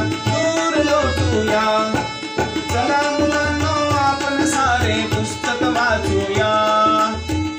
दूरलो मुलांना आपण सारे पुस्तक वाचूया.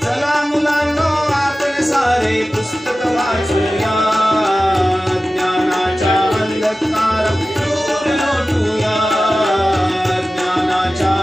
चला मुलांना आपण सारे पुस्तक वाचूया. ज्ञानाच्या अंधकार दूर लोटूया ज्ञानाच्या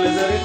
शिकाल जर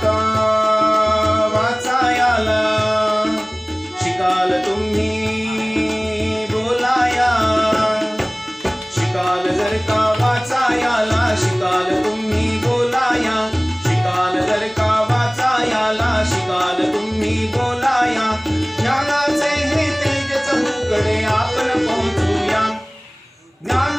वाचायाला शिकाल तुम्ही बोलाया. शिकाल जर का वाचायाला शिकाल तुम्ही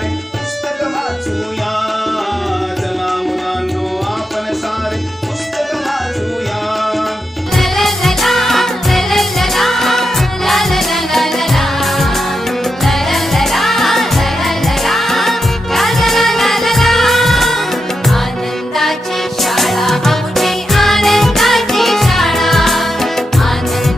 Stepping out to you.